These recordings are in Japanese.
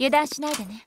油断しないでね。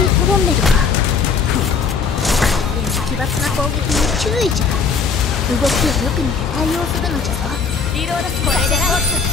トロンネルか奇抜な攻撃に注意じゃ。動きをよく見て対応するのじゃぞ。リロードスこれでゴ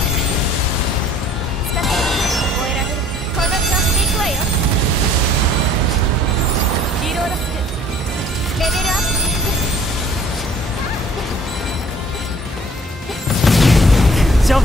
丈夫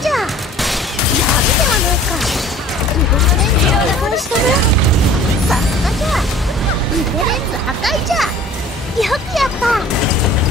じゃではないかレンズを破壊したなじゃ。ン破壊じゃよくやった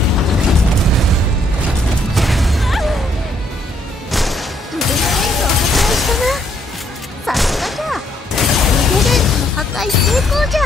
成功じゃ。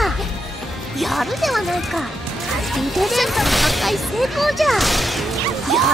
やるではないか。リデレンタの破壊成功じゃ。や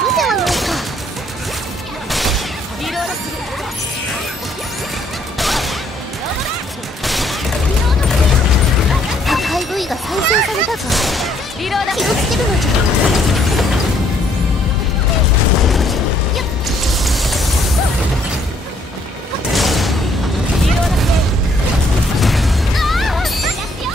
るではないか。リロードする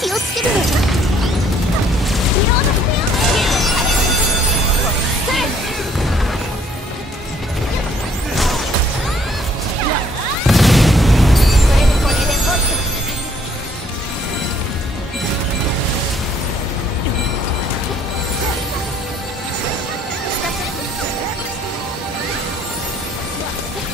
気をつけるのよリロードさせよ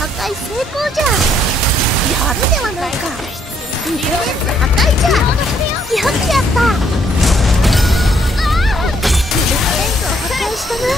破壊成功じゃ。やるではないか。ディフェンス破壊じゃ。よくやった。ディフェンスを破壊したな。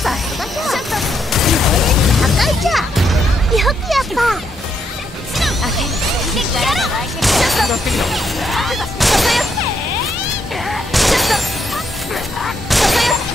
さすがじゃ。ディフェンス破壊じゃ。よくやった。ちょっと。ちよ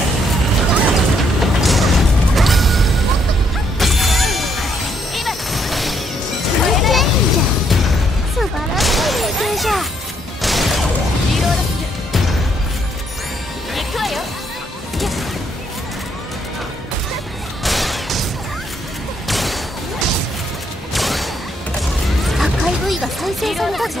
生産だぞ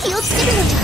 気をつけるのじゃ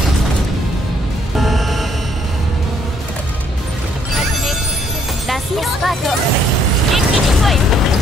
一気に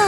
ぞ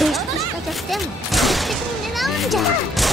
演出した弱点を積極的に狙うんじゃ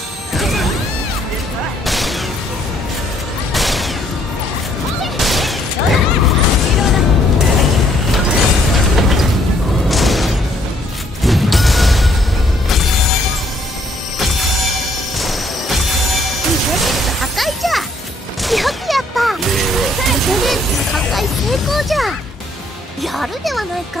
はないか。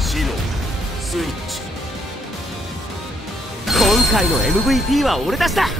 白スイッチ。今回の MVP は俺たちだ。さ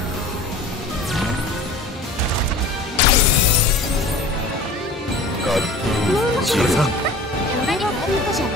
ん俺が聞いたじゃん。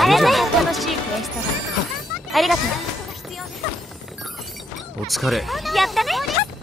あれね楽しいクエストだありがとう。お疲れ。やったね。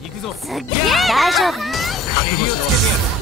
行くぞ。すっげえ。大丈夫遅い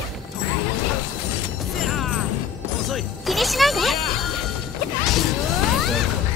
気にしないで。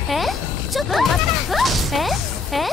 え？ちょっと待って。え？え？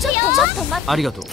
ちょっとちょっと待って。ありがとう。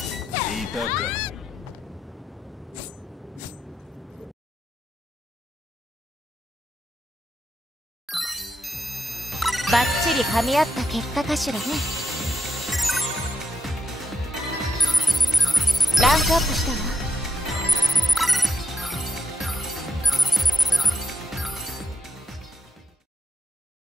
バッチリ噛み合った結果かしらね。ランクアップしたわ